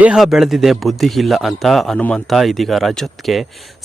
ದೇಹ ಬೆಳೆದಿದೆ, ಬುದ್ಧಿ ಇಲ್ಲ ಅಂತ ಹನುಮಂತ ಇದೀಗ ರಜತ್ಗೆ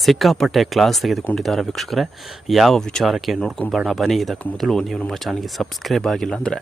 ಸಿಕ್ಕಾಪಟ್ಟೆ ಕ್ಲಾಸ್ ತೆಗೆದುಕೊಂಡಿದ್ದಾರೆ ವೀಕ್ಷಕರೇ. ಯಾವ ವಿಚಾರಕ್ಕೆ ನೋಡ್ಕೊಂಬರೋಣ ಬನ್ನಿ. ಇದಕ್ಕೆ ಮೊದಲು ನೀವು ನಮ್ಮ ಚಾನಲ್ಗೆ ಸಬ್ಸ್ಕ್ರೈಬ್ ಆಗಿಲ್ಲ ಅಂದರೆ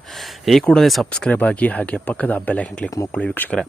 ಈ ಕೂಡಲೇ ಸಬ್ಸ್ಕ್ರೈಬ್ ಆಗಿ ಹಾಗೆ ಪಕ್ಕದ ಬೆಲೆಗೆ ಕ್ಲಿಕ್ ಮಾಡ್ಕೊಳ್ಳಿ ವೀಕ್ಷಕರೇ.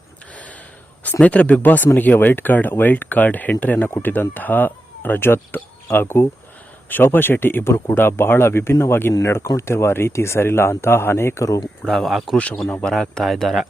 ಸ್ನೇಹಿತರೆ ಬಿಗ್ ಬಾಸ್ ಮನೆಗೆ ವೈಟ್ ಕಾರ್ಡ್ ವೈಲ್ಡ್ ಕಾರ್ಡ್ ಎಂಟ್ರಿಯನ್ನು ಕೊಟ್ಟಿದ್ದಂತಹ ರಜತ್ ಹಾಗೂ ಶೋಭಾ ಶೆಟ್ಟಿ ಇಬ್ಬರು ಕೂಡ ಬಹಳ ವಿಭಿನ್ನವಾಗಿ ನಡ್ಕೊಳ್ತಿರುವ ರೀತಿ ಸರಿಲ್ಲ ಅಂತ ಅನೇಕರು ಕೂಡ ಆಕ್ರೋಶವನ್ನು ಹೊರಹಾಕ್ತಾ ಇದ್ದಾರೆ.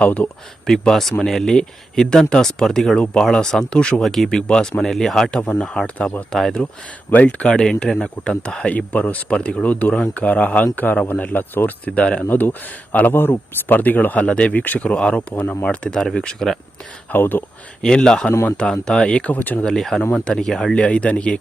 ಹೌದು, ಬಿಗ್ ಬಾಸ್ ಮನೆಯಲ್ಲಿ ಇದ್ದಂಥ ಸ್ಪರ್ಧಿಗಳು ಬಹಳ ಸಂತೋಷವಾಗಿ ಬಿಗ್ ಬಾಸ್ ಮನೆಯಲ್ಲಿ ಆಟವನ್ನು ಆಡ್ತಾ ಬರ್ತಾ ಇದ್ರು. ವೈಲ್ಡ್ ಕಾರ್ಡ್ ಎಂಟ್ರಿಯನ್ನು ಕೊಟ್ಟಂತಹ ಇಬ್ಬರು ಸ್ಪರ್ಧಿಗಳು ದುರಹಂಕಾರ, ಅಹಂಕಾರವನ್ನೆಲ್ಲ ತೋರಿಸ್ತಿದ್ದಾರೆ ಅನ್ನೋದು ಹಲವಾರು ಸ್ಪರ್ಧಿಗಳು ಅಲ್ಲದೆ ವೀಕ್ಷಕರು ಆರೋಪವನ್ನು ಮಾಡ್ತಿದ್ದಾರೆ ವೀಕ್ಷಕರೇ. ಹೌದು ಏನಿಲ್ಲ ಹನುಮಂತ ಅಂತ ಏಕವಚನದಲ್ಲಿ ಹನುಮಂತನಿಗೆ ಹಳ್ಳಿ ಐದನಿಗೆ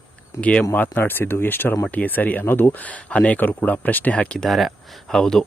ಗೆ ಮಾತನಾಡಿಸಿದ್ದು ಎಷ್ಟರ ಮಟ್ಟಿಗೆ ಸರಿ ಅನ್ನೋದು ಅನೇಕರು ಕೂಡ ಪ್ರಶ್ನೆ ಹಾಕಿದ್ದಾರೆ. ಹೌದು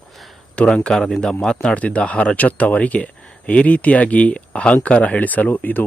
ತುರಂಕಾರದಿಂದ ಮಾತನಾಡ್ತಿದ್ದ ಆ ರಜತ್ ಅವರಿಗೆ ಈ ರೀತಿಯಾಗಿ ಅಹಂಕಾರ ಹೇಳಿಸಲು ಇದು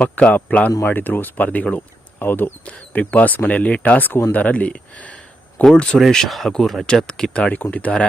ಪಕ್ಕ ಪ್ಲಾನ್ ಮಾಡಿದ್ರು ಸ್ಪರ್ಧಿಗಳು. ಹೌದು, ಬಿಗ್ ಬಾಸ್ ಮನೆಯಲ್ಲಿ ಟಾಸ್ಕ್ ಒಂದರಲ್ಲಿ ಗೋಲ್ಡ್ ಸುರೇಶ್ ಹಾಗೂ ರಜತ್ ಕಿತ್ತಾಡಿಕೊಂಡಿದ್ದಾರೆ.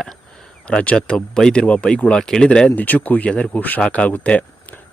ರಜತ್ ಬೈದಿರುವ ಬೈಗುಳ ಕೇಳಿದರೆ ನಿಜಕ್ಕೂ ಎಲ್ಲರಿಗೂ ಶಾಕ್ ಆಗುತ್ತೆ.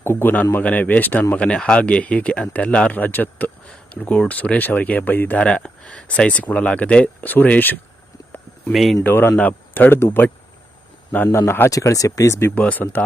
ಕುಗ್ಗು ನನ್ನ ಮಗನೇ, ವೇಸ್ಟ್ ನನ್ನ ಮಗನೇ, ಹಾಗೆ ಹೀಗೆ ಅಂತೆಲ್ಲ ರಜತ್ ಗೋಲ್ಡ್ ಸುರೇಶ್ ಅವರಿಗೆ ಬೈದಿದ್ದಾರೆ. ಸಹಿಸಿಕೊಳ್ಳಲಾಗದೆ ಸುರೇಶ್ ಮೇನ್ ಡೋರನ್ನು ತಡೆದು ಬಟ್ ನನ್ನನ್ನು ಆಚೆ ಕಳಿಸಿ ಪ್ಲೀಸ್ ಬಿಗ್ ಬಾಸ್ ಅಂತ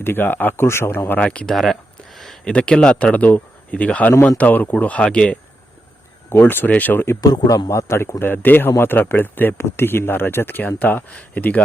ಇದೀಗ ಆಕ್ರೋಶವನ್ನು ಹೊರಹಾಕಿದ್ದಾರೆ ಇದಕ್ಕೆಲ್ಲ ತಡೆದು ಇದೀಗ ಹನುಮಂತ ಅವರು ಕೂಡ ಹಾಗೆ ಗೋಲ್ಡ್ ಸುರೇಶ್ ಅವರು ಇಬ್ಬರು ಕೂಡ ಮಾತನಾಡಿಕೊಂಡಿದ್ದಾರೆ ದೇಹ ಮಾತ್ರ ಬೆಳೆದಿದೆ, ಬುದ್ಧಿ ಇಲ್ಲ ರಜತ್ಗೆ ಅಂತ ಇದೀಗ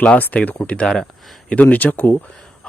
ಕ್ಲಾಸ್ ತೆಗೆದುಕೊಟ್ಟಿದ್ದಾರೆ. ಇದು ನಿಜಕ್ಕೂ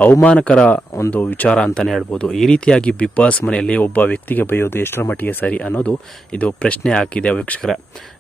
ಅವಮಾನಕರ ಒಂದು ವಿಚಾರ ಅಂತಲೇ ಹೇಳ್ಬೋದು. ಈ ರೀತಿಯಾಗಿ ಬಿಗ್ ಬಾಸ್ ಮನೆಯಲ್ಲಿ ಒಬ್ಬ ವ್ಯಕ್ತಿಗೆ ಬೈಯೋದು ಎಷ್ಟರ ಮಟ್ಟಿಗೆ ಸರಿ ಅನ್ನೋದು ಇದು ಪ್ರಶ್ನೆ ಹಾಕಿದೆ ವೀಕ್ಷಕರ.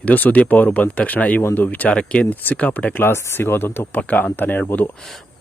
ಇದು ಸುದೀಪ್ ಅವರು ಬಂದ ತಕ್ಷಣ ಈ ಒಂದು ವಿಚಾರಕ್ಕೆ ಸಿಕ್ಕಾಪಟ್ಟೆ ಕ್ಲಾಸ್ ಸಿಗೋದಂತೂ ಪಕ್ಕ ಅಂತಲೇ ಹೇಳ್ಬೋದು.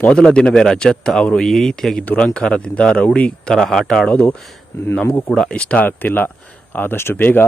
ಮೊದಲ ದಿನವೇ ರಜತ್ ಅವರು ಈ ರೀತಿಯಾಗಿ ದುರಂಕಾರದಿಂದ ರೌಡಿ ಥರ ಆಟ ಆಡೋದು ನಮಗೂ ಕೂಡ ಇಷ್ಟ ಆಗ್ತಿಲ್ಲ. ಆದಷ್ಟು ಬೇಗ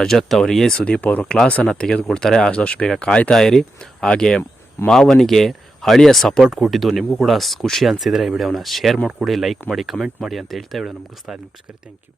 ರಜತ್ ಅವರಿಗೆ ಸುದೀಪ್ ಅವರು ಕ್ಲಾಸನ್ನು ತೆಗೆದುಕೊಳ್ತಾರೆ. ಆದಷ್ಟು ಬೇಗ ಕಾಯ್ತಾ ಇರಿ. ಹಾಗೆ ಮಾವನಿಗೆ ಹಳಿಯ ಸಪೋರ್ಟ್ ಕೊಟ್ಟಿದ್ದು ನಿಮಗೂ ಕೂಡ ಖುಷಿ ಅನಿಸಿದರೆ ವಿಡಿಯೋನ ಶೇರ್ ಮಾಡಿಕೊಡಿ ಲೈಕ್ ಮಾಡಿ ಕಮೆಂಟ್ ಮಾಡಿ ಅಂತ ಹೇಳ್ತಾ ವಿಡಿಯೋ ಮುಗಿಸ್ತಾ ಇದ್ದೀನಿ ಥ್ಯಾಂಕ್ ಯು